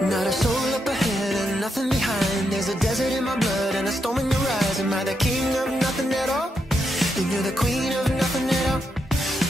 Not a soul up ahead and nothing behind There's a desert in my blood and a storm in your eyes Am I the king of nothing at all? And you're the queen of nothing at all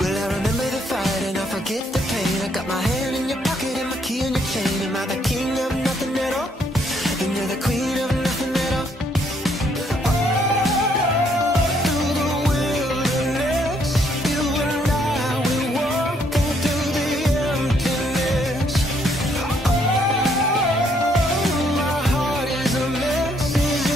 Will I remember the fight and I forget the pain I got my hand in your pocket and my key in your chain Am I the king?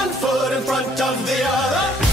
one foot in front of the other.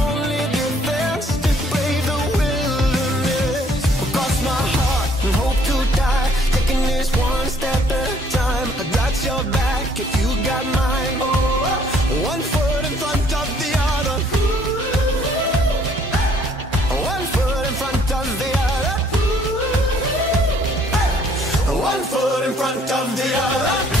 front of the other.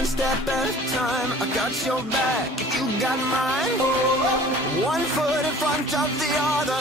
one step at a time. I got your back, you got mine. Oh, one foot in front of the other.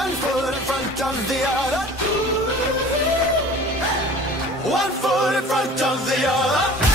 One foot in front of the other. One foot in front of the other.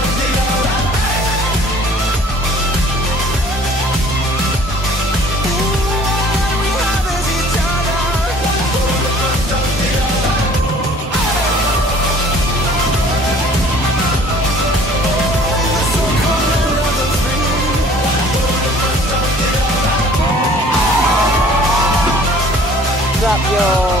Yo.